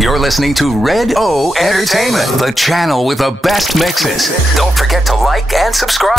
You're listening to Redo Entertainment, the channel with the best mixes. Don't forget to like and subscribe.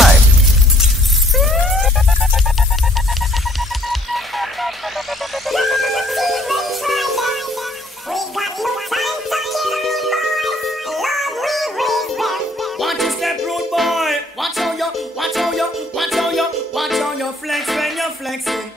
Watch your step, rude boy. Watch how you, watch how you, watch how you, watch how you flex when you're flexing.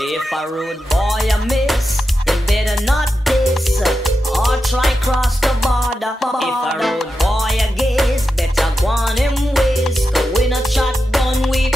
If a rude boy a miss, you better not diss or try cross the border. If a rude boy a gaze, better go on him ways. Cause we not shotgun, we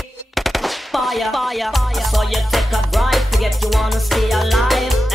fire, fire, fire. So you take a drive, forget you wanna stay alive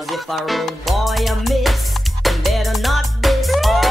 Cause if a rude boy a miss, you better not diss or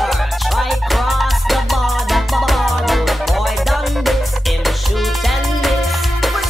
try cross the border. border. The boy done this, him shoot and miss.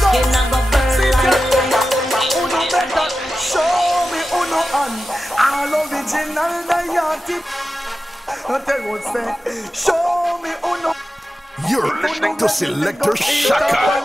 Skin a go burn like Uno better show me uno hand. All original Diati. I tell you what say. Show me uno. You're listening to Selector Shaka.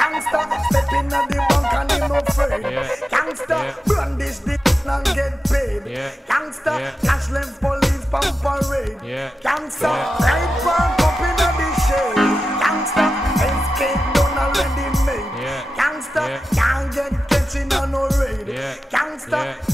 Gangsta step in at the bank and him afraid. Gangsta brandish the and get paid. Gangsta cash left police pump parade. Gangsta right bank up in the shade. Gangsta escape done already made. Gangsta can't get catching on no raid. Gangsta all of the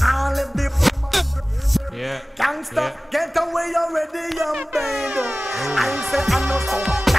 Gangsta, get away already, I'm paid. Oh. I say I'm know so.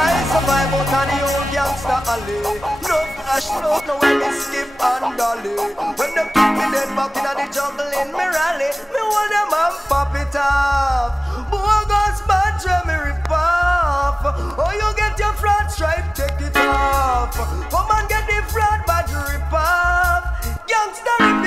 I survive on the old gangster alley. No flash, no, no when er me skip and dolly. When them keep me dead back in the jungle in me rally, me hold them and pop it off. Bogus bad me rip off. Oh, you get your flat stripe, take it off. Oh, Come and get the flat badge rip off. Youngster rip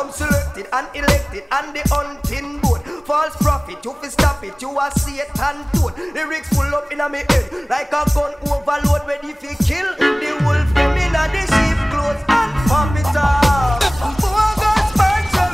I'm selected and elected and the hunting boat. False prophet, you fi stop it, you a Satan toad. Lyrics full up inna me head like a gun overload, ready fi kill the wolf. Them inna the sheep clothes and pop it off. Bogus birds and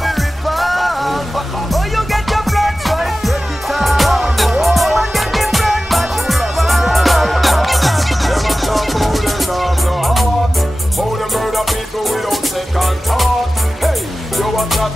me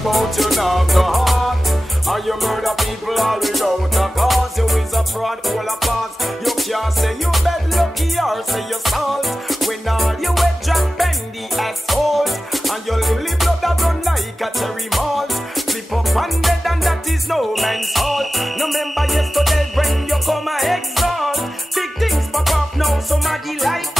about you now the heart. And you murder people all without a cause. You is a fraud, all a pass. You can't say you bad lucky or say you salt. When all you wet drop bend the asphalt. And your lily blood that run like a cherry malt. Flip up and dead and that is no man's fault. No remember yesterday when you come a exalt. Big things pop up now, somebody like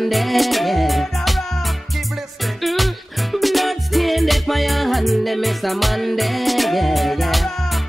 man there. Mm. Blood stain for your hand, them is a man there. Yeah.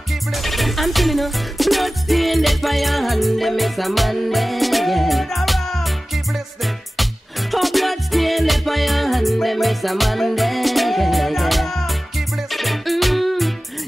I'm telling you, blood stain your hand, them is a man there. Oh, your hand, them is a.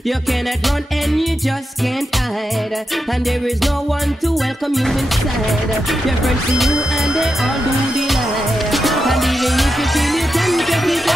You cannot run and you just can't hide. And there is no one to welcome you inside. Your friends see you and they all do deny. And even if you feel you can take it.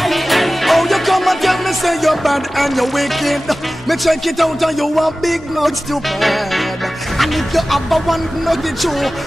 Oh, you come and tell me say you're bad and you're wicked. Me check it out and you are big, not stupid. And if you have a one, not the.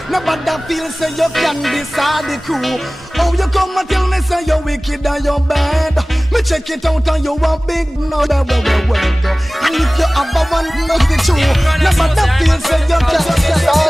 Nobody feels say you can decide the crew. How you come and tell me say you wicked and you bad? Me check it out and you a big no that way we went. And if you have a one, no the two. No that feel say you just get all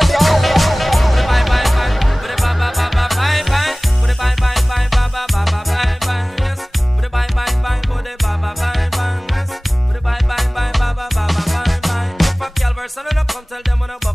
Bye, bye, bye, bye, bye, bye, bye,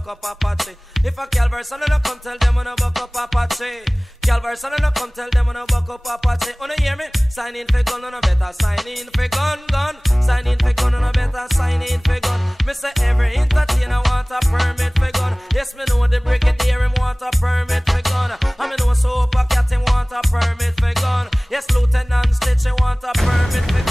buck up Apache. If a Calverson no come tell them when I buck up Apache. Calverson no come tell them when I buck up Apache. Wanna hear me? Sign in for gun, no better sign in for gun, gun. Sign in for gun, no better sign in for gun. Me say every entertainer want a permit for gun. Yes, me know the brigadier him want a permit for gun. I me know so a cat him want a permit for gun. Yes, Lieutenant Stitch he want a permit for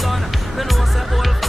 gun. Me know say want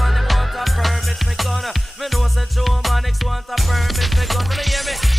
for gun. Me know say Joe Mannix want a permit for gun. You hear me?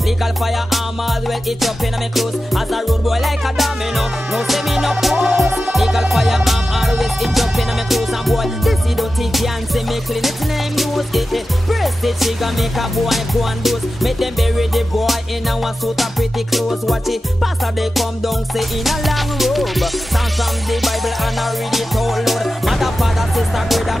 Legal firearm well, it up in my clothes. As a road boy like a domino. No, say me no pose. Legal firearm always it up in my clothes. And boy, this is dirty can say me clean it name news. Eh, eh. Press the trigger, make a boy go and dose. Make them bury the boy in a one suit of pretty clothes. Watch it, pastor they come down, say in a long robe. Sound from the Bible and I read it all, Lord. Mother, father, sister, brother,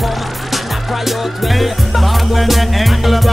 come and cry out the angle of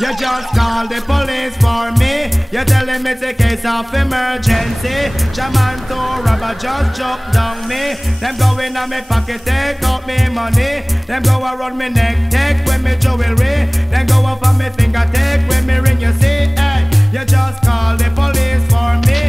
You just call the police for me. You tell them it's a case of emergency. Shaman to robber just jump down me. Them go in me pocket, take out me money. Them go around me neck, take with me jewelry. Then go up on me finger, take with me ring. You see, hey, you just call the police for me.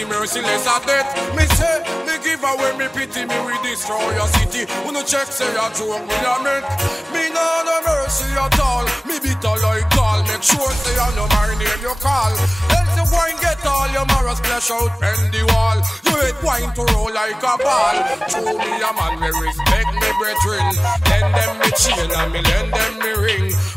The merciless at death. Me say, me give away me pity, me we destroy your city. Who no check say a joke me a make. Me no no mercy at all. Me bitter like call. Make sure say I know my name you call. Else you wine get all your morals splash out pen the wall. You hate wine to roll like a ball. Show me a man we respect me brethren. Lend them me chain and me lend them me ring.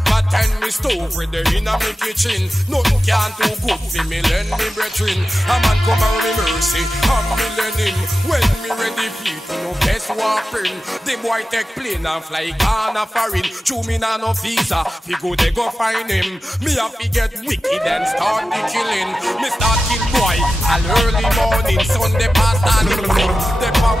But ten me stove with the inna me kitchen. Nothing can do good for me lend me brethren. A man come out me mercy, and me lend him. When me ready feet, no best walking. The boy take plane and fly Ghana foreign. Chew me na no visa, fi go they go find him. Me have to get wicked and start the killing. Me start kill boy all early morning, Sunday past all evening. They pump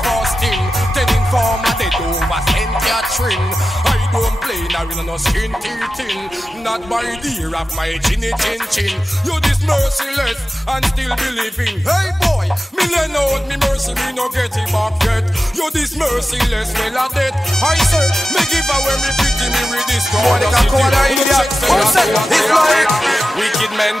fasting, ten informer over Catherine. I don't play now in no skin teething. Not by dear of my chinny chin chin. You this merciless and still believing. Hey boy, me lend out me mercy, me no get it back yet. You this merciless, well a dead. I say, me give away me pity, me with this Boy, they can call her idiot. Who it's like- Wicked men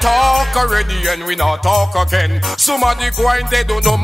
talk already and we not talk again. Somebody go and they don't know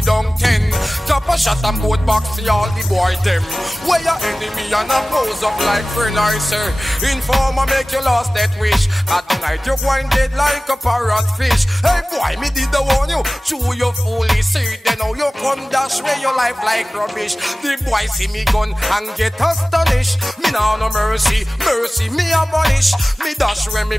don't ten. Top a shot and both box see all the boy them. Where your enemy and a pose up like friend I say. Informer make you lost that wish. At tonight you going dead like a parrot fish. Hey boy, me did the warn you. Chew you fully see then now you come dash where your life like rubbish. The boy see me gun and get astonished. Me now no mercy, mercy me abolish. Me dash when me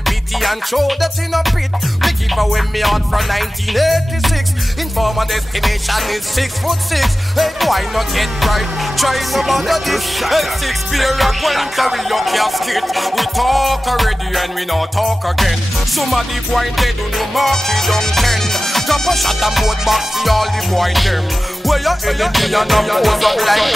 pity and show that in a pit. Me keep away me out from 1986. Informer destination is six foot six. Hey boy, not get right. Try no bother this. Hey six beer and when carry your casket. We talk already and we not talk again. Somebody going they do no marky down ten. Drop a shot and both back see all the boy them. Where your enemy and a pose up like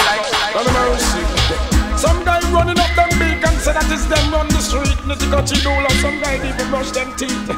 like. Lord have mercy. Some guy running up them big and say that is them on the street. Nitty gotchi doula. Some guy even brush them teeth.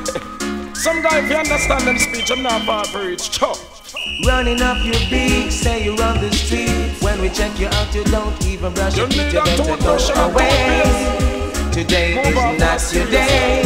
Some guy if you understand them speech, I'm not far for each chop. Running up your beak, say you're on the street. When we check you out, you don't even brush You your teeth. need You a better go and away. Toothpaste. Today is not your day.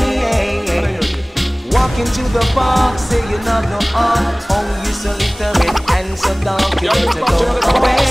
Walk into the park, say you're not no heart. Oh, you so illiterate and so dark. You Yeah, better you got go away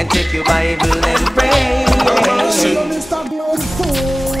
and take your Bible and pray. mercy. Mr. Blood Fool.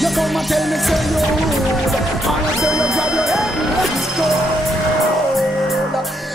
You come and tell me say you're rude And I say you grab your head and let's go.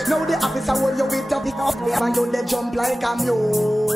Now the officer hold you with a pick up and you dey jump like a mule.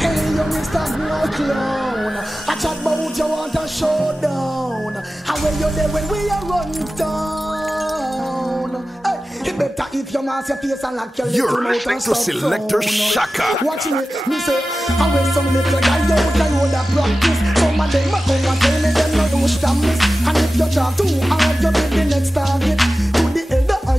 Hey, you Mr. Blood Clown. I chat about you want a showdown. How were you there when we are run down? Hey, if better if you mask your face and lock your You're listening to Selector. Shaka. Watch me, me say, I wear some little guy out I would have practice. Some of them come and tell me them no do stop miss. And if you talk too hard, you be the next target. To the elder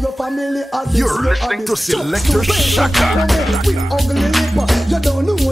your family, this You're listening to. Selector to Shaka. Lip, you don't know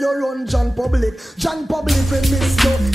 you own John Public. John Public will miss you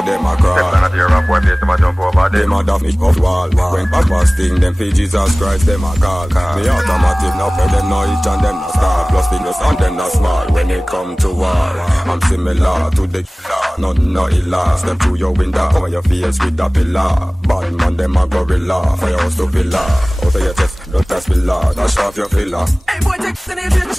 see the them a crawl Them a tear up boy face them a jump over them. Them a daft me off wall When papas sting them for Jesus Christ them a call. Call. Me automatic now for them no each and them no star Plus fingers and them no small When it come to war. I'm similar to the killer Nothing no illa. Step through your window Cover your face with a pillar. Bad man them a gorilla Firehouse to villa. Out of your chest Don't test me lord Dash off your filler. Hey boy, take the name, face,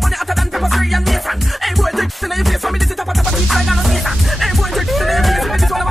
money hotter than pepper spray and Nathan. Hey boy, take the name, face, family sit up at the teeth like an Nathan. Hey boy, take the name, face, family sit all about the world, family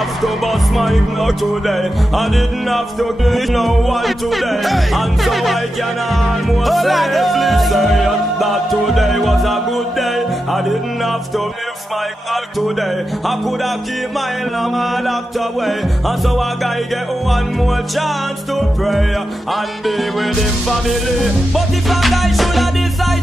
have to bust my mouth today. I didn't have to do no one today. And so I can almost safely say that today was a good day. I didn't have to lift my heart today. I could have keep my lamb and locked away. And so I gotta get one more chance to pray and be with him family. But if a guy should have decide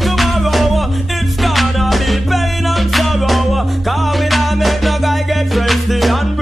tomorrow, it's gonna be pain and sorrow. Cause we not make no guy get thirsty and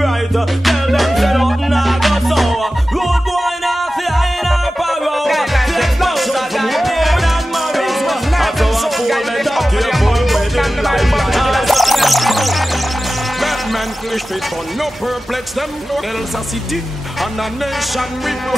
Flesh fit on no perplex them no else a city and a nation we know.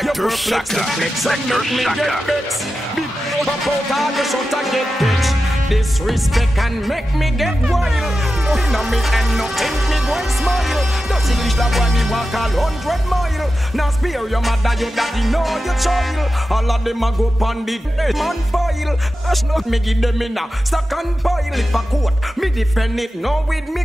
You perplex the flex and make me get vexed. Big pop out all the shot I get pitch Disrespect and make me get wild On me and nothing me go smile. Does English that when he walk a hundred mile. Now spare your mother your daddy know your child. All of them a go pon the man file. That's not me give them in a stack pile. If a court me defend it no with me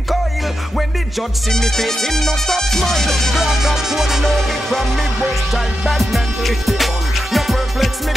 coil When the judge see me face him no stop smile. Crack up one know me from me boss child Batman 50 on No perplex me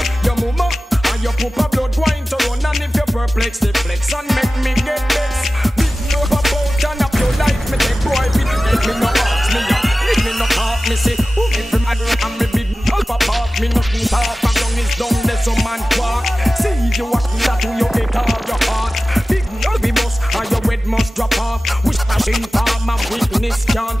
Your mama and your papa blood wine to run. And if you perplex the flex and make me get this No pop and up your life. Me take boy make me no ask me ya. Leave me no talk. Me say Who if him mad and me big no pop Me nothing talk. And down is down there man quack. See you me that to your out your heart. Big no be boss and your head must drop off. Wish I in palm and witness can't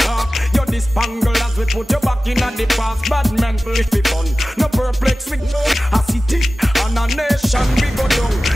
talk. You're this as we put you back in at the past. Bad mental if it fun. No perplex me A city and a nation we go down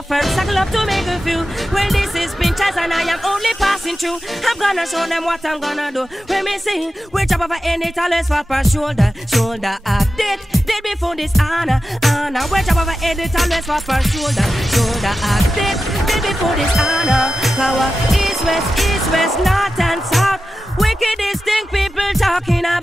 a coffin, circle up to make a few. Well, this is Pinchers and I am only passing through. I'm gonna show them what I'm gonna do. When me see, we chop over any talents for per shoulder, shoulder at it. Did before this honor, honor. We chop over any talents for per shoulder, shoulder at it. Did before this honor. Power east, west, east, west, north and south. Wickedest thing people talking about.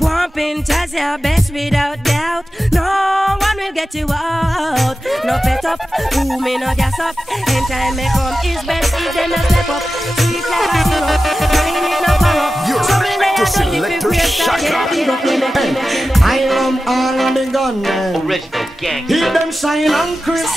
One Pinchers, your best without doubt. No one will get you out. No pet up, who me no gas up. In time may come, is best if them a step up. Sweet like a syrup, mine it no corrupt. You're So me lay a listening to down if you Selector break that Shaka. head, big up, me make me. I love all of the gunmen. Original gang. Hear them shine on Chris.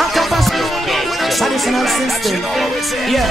A capacity. Traditional system. Yeah.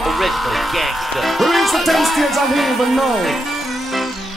Original gangster. We reach the 10 stage of even now.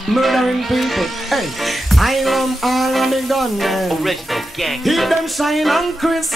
Murdering people. Hey. I love all of the gunmen. Original gangster. Hear them shine on Chris.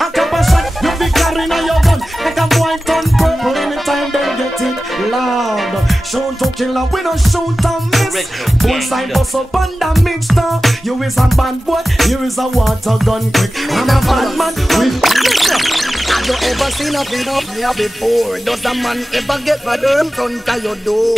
A couple shot, you be carrying on your gun Make a boy turn purple anytime they get it loud Shoot to kill and we don't shoot and miss Both side bust up and damage star You is a bad boy, you is a water gun quick I'm a bad man with Have you ever seen a up here before? Does a man ever get murder in front of your door?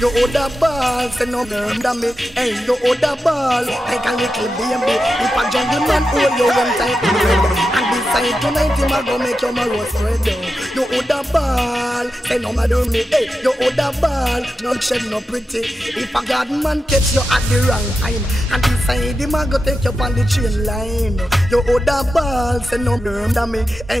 You hold a ball, say no murder me. Hey, you hold a ball like a little baby. If a gentleman hold you one tight, decide tonight him a go make your marrow spread down. You woulda ball, say no matter me, hey. You woulda ball, no shed no pretty. If a God man catch you at the wrong time, and decide him a go take you on the train line. You woulda ball, say no matter me, hey.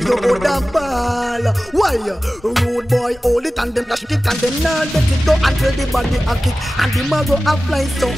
You woulda ball. Why? Rude boy, hold it and them dash it and them not let it go until the body a kick and the marrow a fly so.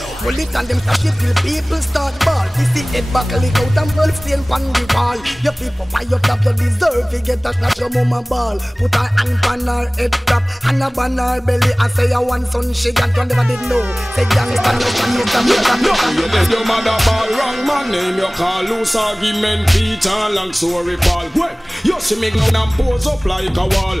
Hold it and them dash it till people start ball. This the head back lick out and blood stain on the wall. Your people buy your top, you deserve to get that slash your mama ball. Put her hand on her head top and a ban her belly. I say I want son she got one never did know. Say youngster no can you come No, you let your mother ball wrong man name you call loose argument Peter long story Paul. Well, you see me go and pose up like a wall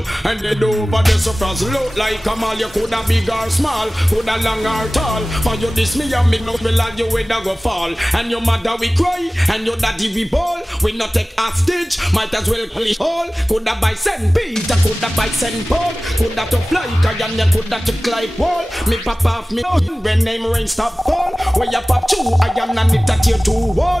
and then over the surface look like a mall. You coulda big or small, coulda long or tall. For you this me and me no all you with go fall. And your mother we cry and your daddy we ball. We not take hostage, might as well play all. Coulda buy Saint Peter, coulda buy Saint Paul, coulda to fly and you coulda to like wall. Me pop off me when name rain stop fall. Where you pop two, I am and it at your two wall.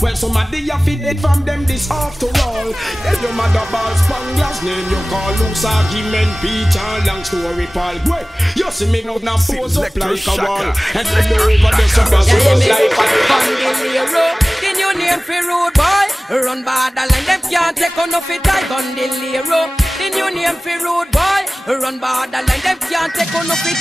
Well somebody you feed it from them this after all. Tell your mother ball spanglers name you call loose argument Peter long story Paul. Well, you see me now now pose up like a wall and then over the suburbs like Bandolero, the new for road boy. Run borderline, them can't take on off it like Bandolero. The new name for road boy. Run borderline, them can't take on off it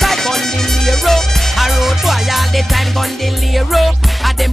like Bandolero. A road boy all the time Bandolero. A them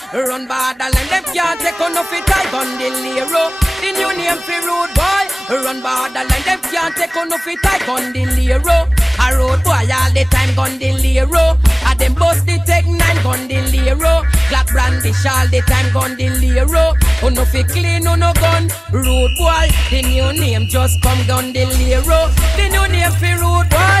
Run borderline, them can't take on off it. I Bandolero, the new name for rude boy. Run borderline, them can't take on off it. I Bandolero, a road boy all the time. Bandolero, a them bust the take nine. gun Bandolero, black brandish all the time. gun Bandolero, oh no fi clean, oh no gun. Rude boy, the new name just come. Bandolero, the new name for rude boy.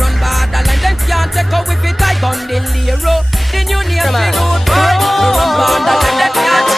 Run borderline, them can't take on with it. I Bandolero, the new name for rude boy. Run oh. borderline, them can't.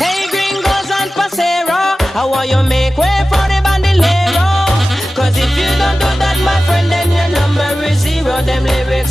Hey gringos and pasero, how will you make way for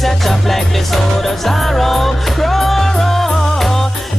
Are tough like the sword of Zorro. Roro.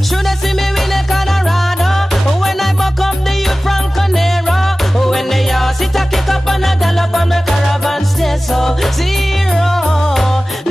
Should I see me win a Colorado? When I buck up the youth from Conero. When they all sit a kick up and a gallop on the caravan stay so zero.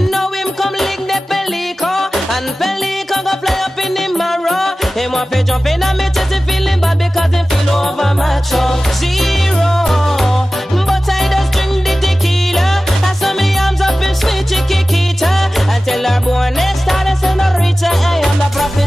Now him come lick the pelico and pelico go play up in the marrow. Him want to jump in and me chest he feeling bad because him feel over macho zero.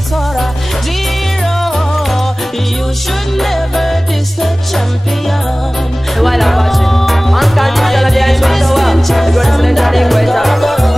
Professor zero. You should never diss the champion. While I'm watching, man can't tell the ice on the wall. You go to the equator.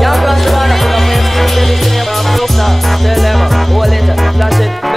Young girls, the man,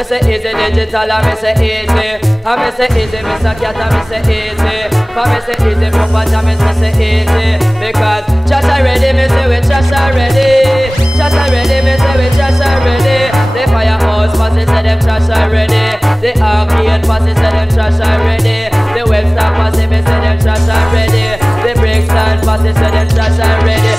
Me say easy digital, I me say easy. I me say easy, me say cat, I me say easy. For me say easy, watch, I me say easy. Because trash already, me say we trash already. Trash already, me say we trash already. The firehouse passes say them trash already. The arcade passes say them trash already. The Webster passes me say them trash already. The Brixton passes say them trash already.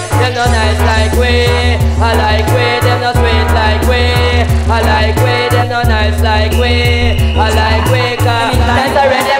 Them no nice like we, I like we. Them no like we, I like we. Them no nice like we, I like we. Cause that's already.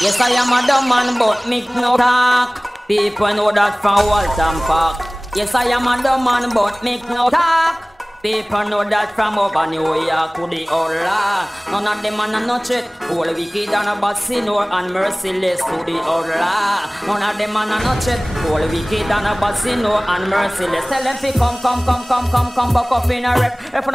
Yes, I am a dumb man, but me no talk. People know that from Walton Park. Yes, I am a dumb man, but me no talk. People know that from over New York to the Orla. None of them are no check. All wicked and a bassino and merciless to the Orla. None of them are no check. All wicked and a bassino and merciless. Tell them fi come, come, come, come, come, come, buck up in a rep. If on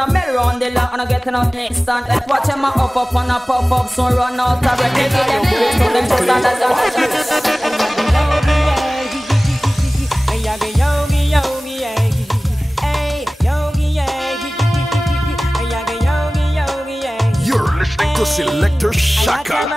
a bell round the land and I get enough instant. Watch them a up up and a pop up, so run out of rep. Give them grace to them just and Yogi, Disco Selector Shaka.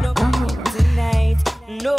No, pussy tonight, no.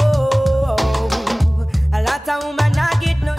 a lot of women not get no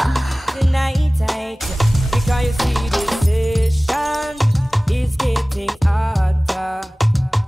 tonight, tonight. Because you see, this session is getting hotter,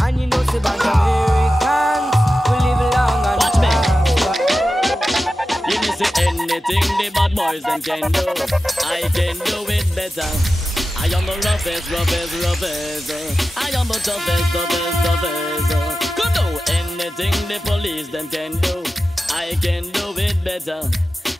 and you know the bad Americans who live long and Watch me. You see anything the bad boys them can do, I can do it better. I am the roughest, roughest, roughest. I am the toughest, toughest, toughest. Could do anything the police them can do, I can do it better.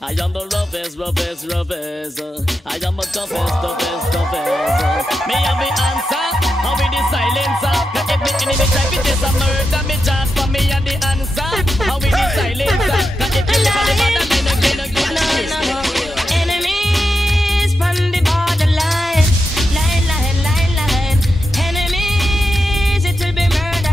I am the roughest, roughest, roughest. I am the toughest, toughest, toughest. Me have the answer, how with the silencer. If the enemy try to test a murder, me chance for me and the answer. How with the silencer. If the enemy try to test a murder, Enemies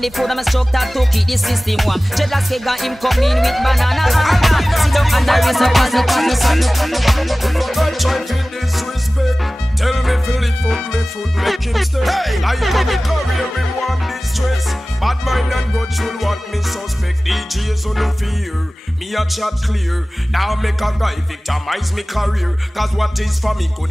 One day food I'm a stroke that to keep the system warm. Dreadlocks cake got him coming with banana hammer. Sit down and there is a puzzle on the sun. If I try to disrespect, tell me feel it foot, me foot make him stay. Like how me career, me want distress. Bad mind and go through what me suspect. DJs on no fear, me a chat clear. Now make a guy victimize me career. Cause what is for me could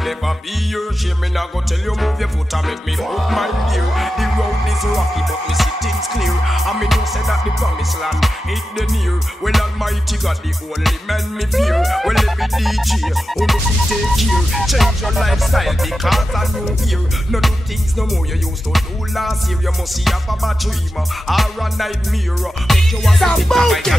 never be your shame. Me now go tell you move your foot and make me put my ear. The road is rocky, but me see things clear. And me know say that the promised land it the near. Well, Almighty God, the only man me fear. Well, every DJ, who me see take care. Change your lifestyle because I know here. No do things no more you used to do last year. You must see up a baba dreamer or a nightmare. Make you want to think like a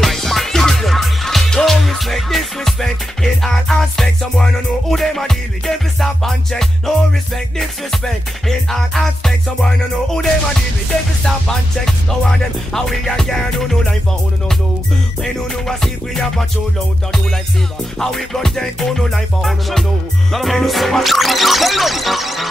nice No respect, disrespect in all aspects. Someone don't know who them a deal with. Them fi stop and check. No respect, disrespect in all aspects. Someone don't know who them a deal with. Them fi stop and check. No one them how we a can do no life for who no know. We no know a secret we a patrol out and do life saver. How we protect who no life for who no know. We no so much.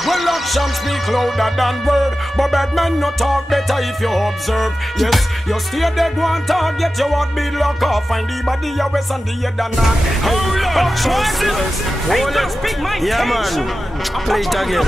Well, action speak louder than word, but bad men no talk better if you observe. Yes, you stay there, go and target you what be lock off, find the body you west and the head and. Hey, action says, hold it. speak my Yeah, man. Play it again.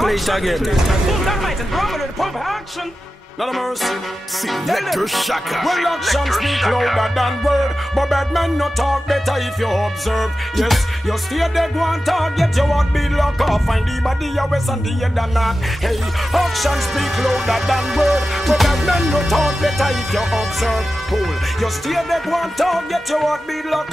Play it again. That light and with the pump action. Not a mercy. Selector Shaka. Well, action speak louder than word, but bad men no talk better if you observe. Yes, you stay there, go and target you what be lock off, find the body you west and the head and not. Hey, action speak louder than word, but bad men no talk better if you observe. Cool. You stay there, go and target you what be lock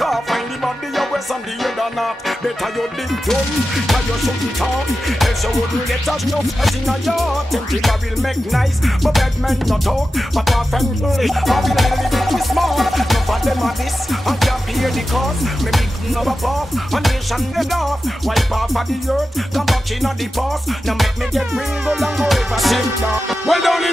off, find the body you west and the and not. Better you ding drum, cause you shouldn't talk, else you wouldn't get a enough as in a yard. I will make nice, but bad men no talk, but often hey, I will live it with for them are this, I can't hear the cause. Me big number off, a nation dead off. Wipe off of the earth, come back in the past. Now make me get ring go long over down. Well down in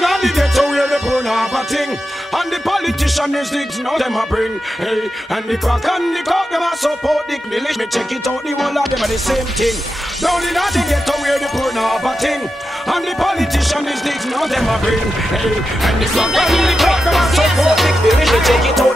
the ghetto where the poor have a thing, and the politician is the know them a bring. Hey, and the crack and the cock them a support the militia. Me check it out, the whole of them are the same thing. Down in the ghetto where the poor have a thing, and the politician is the know them a bring. Hey, and the crack and the cock them a support the militia. Me check it out,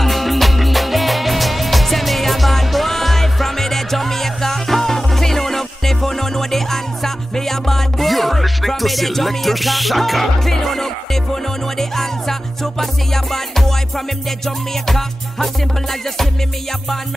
listening from to Selector. Shaka. Clean on up if you no know the answer. Super see a bad boy from him the Jamaica. As simple as you see me, me a bad.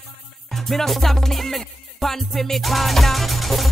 Me no stop clean me pan for me corner.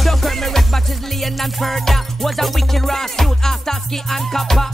Don't hurt me red batches lean and further. Was a wicked rass youth after ski and copper.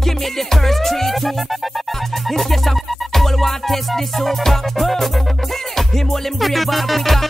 Give me the first three two. In case I'm all want test the super. Him all him grave and quicker.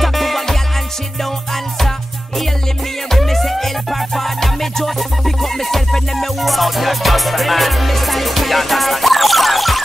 Talk to a girl and she don't answer. Healing me and me say father. Me a just pick up myself and then me walk. Sound like just a man. We understand.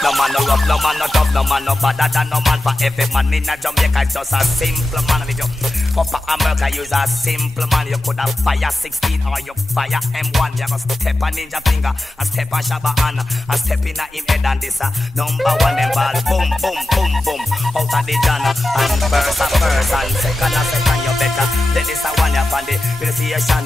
No man no rough, no man no tough, no man no better than no man. For every man in a Jamaica, just a simple man. If you up a America, use a simple man. You could have fire 16 or you fire M1. You go step a ninja finger, a step a Shabba hand, a step in a him head and this a number one them ball. Boom, boom, boom, boom. Out of the jana and first a first and second a second you better. Then this a one you on the appreciation.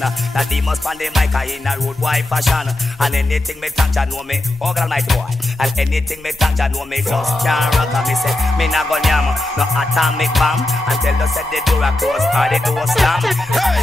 That the must on the mic in a road boy fashion. And anything me touch, I know me, oh girl night boy. And anything me touch, I know me just can't rock. And me say, me not go nyam, no atomic bomb. Until you said the door a close or the door slam.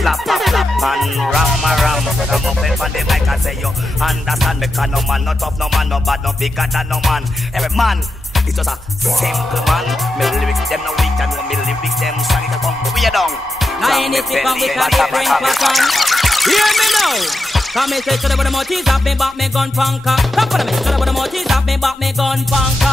Flap, flap, flap, and ram, a ram. Come up in on the mic and say you understand me. Cause no man, no tough, no man, no bad, no bigger than no man. Every man is just a simple man. Me lyrics them no weak, and me lyrics them strong. It come way down. Now anything come we can be bring pattern. Hear me now. Come me say to the bottom of teeth up me back me gun panka. Come for me the bottom of teeth up me back me gun panka.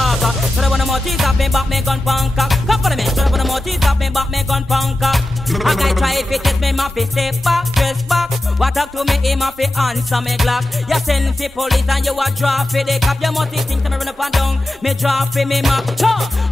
The bottom of teeth up me back me gun panka. Come for me to the bottom of teeth up me back me gun panka. A guy try if it test me ma fi step back, dress back. What talk to me him a fi answer me glock. You send fi police and you a draw fi the cop. You must think to me run up and down. Me draw fi me map.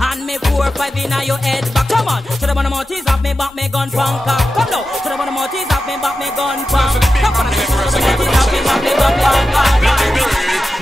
And me four five inna your head back. Come on to the bottom of teeth up me back me gun panka. Come now to the bottom of teeth up me back me gun panka. Come me to the bottom of teeth up me back me gun panka.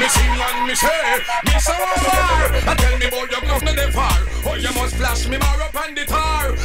Me sing and me say, me so war. I tell me boy you bluff me the far. Oh you must flash me more up on the tar.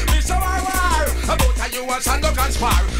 About how you a stand up and.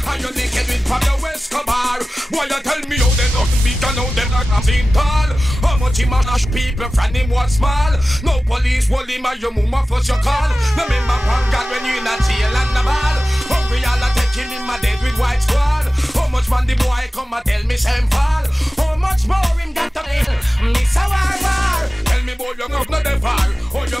And you naked with from your West bar. Boy you tell me how they nothing big and how them not nothing tall. How much him a lash people from him was small. No police hold him and your mama first your call. No remember pan God when you in a jail and the ball. Hungry all a taking him a dead with white squad. How much man the boy come and tell me same fall. How much more him got to kill? Me so war war. Tell me boy you not the far. Oh you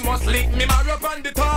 must lick me marry up on the tar.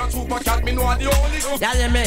Fighting for. A super cat me know the only. Yeah, yeah, me.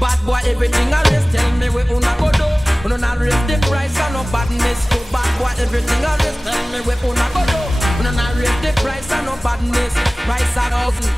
Bad boy, everything I raise, tell me where una go do. Una not raise the price and no badness. To bad boy, everything I raise, tell me where una go do. Una not raise the price and no badness. Price a thousand.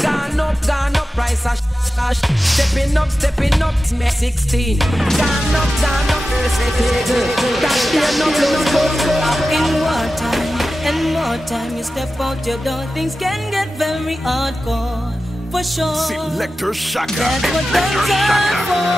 Gone up, gone up, price a sh- sh- Stepping up, stepping up, me 16. Gone up, gone up, first table. That year no close, close, close. In wartime and more time you step out your door, things can get very hardcore. For sure. Selector Shaka. That's what guns are for.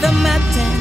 The mountain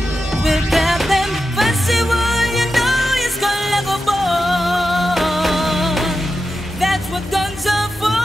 will grab them. Festival, you know it's gonna go boy. That's what guns are for.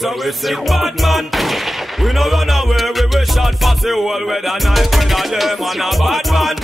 So we sing bad man. We no run away, we wish shot fast the whole weather night when a them and a bad man.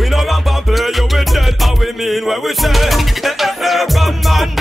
We no ramp and play you with dead, how we mean when we say, eh, eh, eh, come man.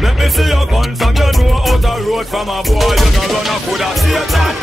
Let me see your gun from you know how the road from a boy, you no run a coulda Satan.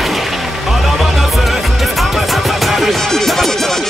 All I wanna say is I'm a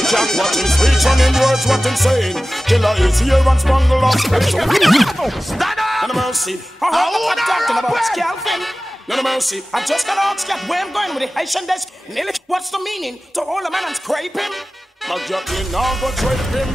Jack, what him speech and him words, what him saying. Killer is here and spangle up. Stand up! No mercy. Oh, I'm talking about. No mercy. I just gotta ask where I'm going with the Haitian desk. What's the meaning to hold a man and scrape him? But Jackie now go drape him.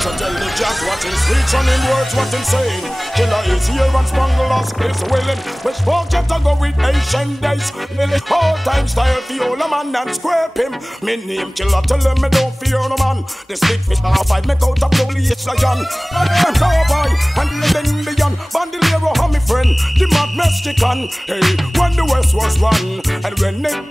So tell the Jack what him speech and him words, what him saying. Killer is here and spangle us is willing. Which just to go with Haitian days. Nearly all time style a man and scrape him. Me name killer, tell him me don't fear no man. The stick me half I make out it's like John. I'm cowboy and the Indian. Bandolero, how me friend, the mad Mexican. Hey, when the West was one, and when it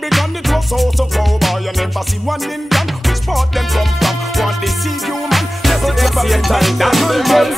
began, it was also cowboy. I never see one Indian. Which part them come from? One they see human. Never ever get. That will tell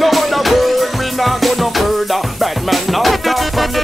No other word, we not go no further. Bad man now talk from the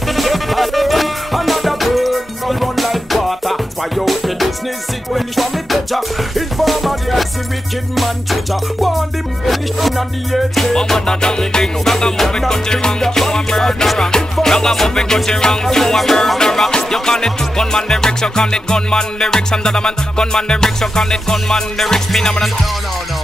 Another bird, no run like water. Why you the business situation for me pleasure? Informer, the icy wicked man treasure. Born the mission and the eight Woman that don't think Ragamuffin country wrong to a murderer. Ragamuffin country wrong to a murderer. You call it gunman lyrics, you call it gunman lyrics. I'm the man, gunman lyrics, you call it gunman lyrics. Me no man. No, no, no,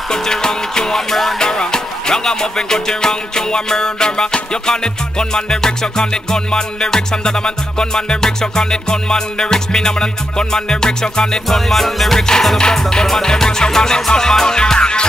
rabbit cut it wrong, you a murderer. Ragamuffin cut it wrong, you a murderer. You call it gunman lyrics, you call it gunman lyrics. I'm the man. Gunman lyrics, you call it gunman lyrics. Me no man. Gunman lyrics, you call it gunman lyrics. Gunman lyrics, you call it gunman lyrics.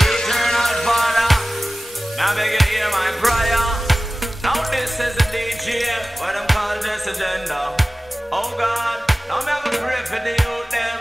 Eternal Father, now make it hear my prayer. Now this is the DJ, what I'm called this agenda. Oh God, now I'm gonna pray for the youth them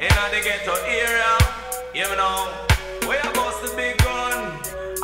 in the ghetto area. You know, we are bust the big gun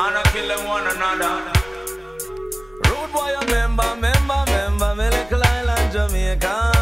and I kill them one another. Rude boy, a member, member, member, me little island Jamaica,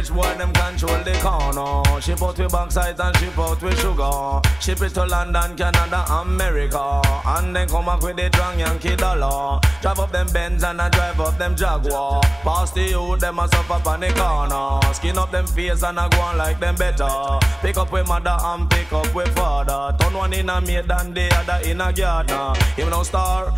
rich boy them control the corner, ship out with backside and ship out with sugar. Ship it to London, Canada, America, and then come back with the drunk Yankee dollar. Drive up them Benz and I drive up them Jaguar. Pass the youth, them a suffer on the corner. Skin up them face and I go on like them better. Pick up with mother and pick up with father. Turn one in a mate and the other in a gardener. Him no star,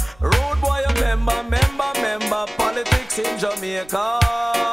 road boy a member, member, member. Politics in Jamaica.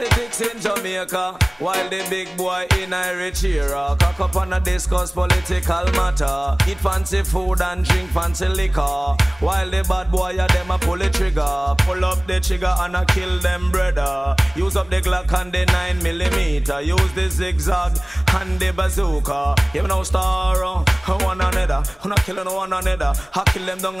Politics in Jamaica, while the big boy in Irish era cock up on a discuss political matter. Eat fancy food and drink fancy liquor, while the bad boy a them a pull the trigger, pull up the trigger and a kill them brother. Use up the Glock and the nine millimeter, use the zigzag and the bazooka. You know star uh, one another, not killing one another. I kill them down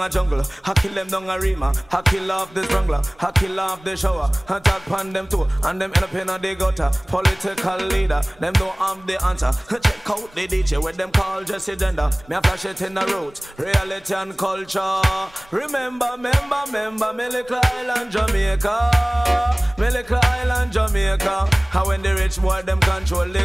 a jungle, I kill them down a rima, I kill off the strangler, I kill off the shower, I tap on them too, and them end up in a the gutter. Political leader, them don't have the answer. Check out the DJ where them call Jesse Jendah. Me a flash it in the roots, reality and culture. Remember, remember, remember, Millicle Island, Jamaica. Millicle Island, Jamaica. How when the rich boy them control the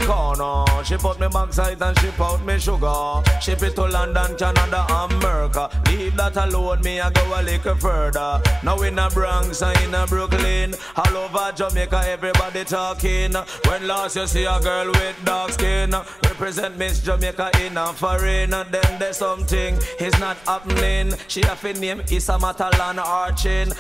corner. Ship out me backside and ship out me sugar. Ship it to London, Canada, America. Leave that alone, me I go a little further. Now in a Bronx and in a Brooklyn, all over Jamaica, everybody talking. When last you see a girl with dark skin, represent Miss Jamaica in a foreign. Then there's something is not happening. She have a name Issa Matalan Archin.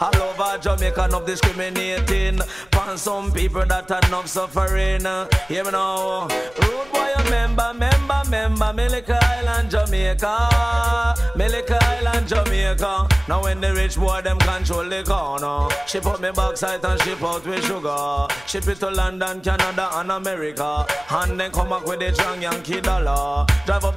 All over Jamaica, no discriminating. Pan some people that are not suffering. Hear me now. Rude boy, a member, member, member. Milica Island, Jamaica. Milica Island, Jamaica. Now when the rich boy them control the corner, she put me backside and she out with sugar. Ship it to London, Canada, and America. And then come back with the strong Yankee dollar. Drive up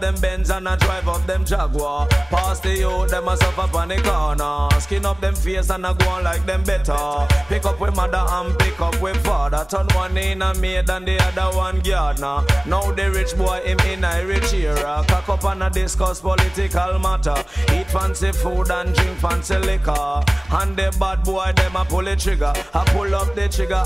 them Benz and I drive up them Jaguar. Pass the youth, them a suffer on the corner. Skin up them face and I go on like them better. Pick up with mother and pick up with father. Turn one in a maid and the other one gardener. Now the rich boy him in a rich era. Cock up and a discuss political matter. Eat fancy food and drink fancy liquor. And the bad boy them a pull the trigger. I pull up the trigger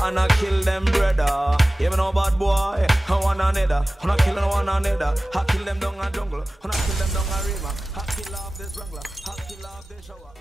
and I kill them brother. You no bad boy, I one another. I not kill one another. I kill them down a jungle. I not kill them down a river. I kill off this wrangler. I kill off the shower.